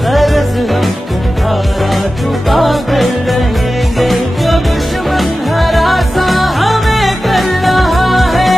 कर्ज हम तुम्हारा चुका कर रहेंगे। जो दुश्मन हरासा हमें कर रहा है।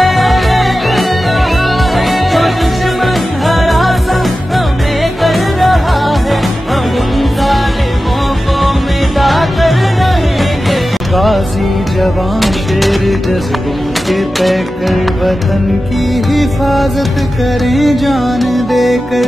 जो दुश्मन हरासा हमें कर रहा है, हम उन जालिमों को मिटा कर रहेंगे। गाजी जवान शेर जज्बों के तय कर वतन की हिफाजत करें जान देकर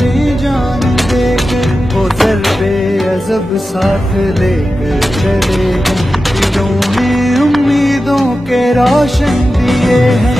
करें जान देकर। वो सर पे अजब साथ लेकर चलेगा दिलों में उम्मीदों के रोशन दिए हैं।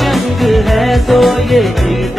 जंग है तो ये ईद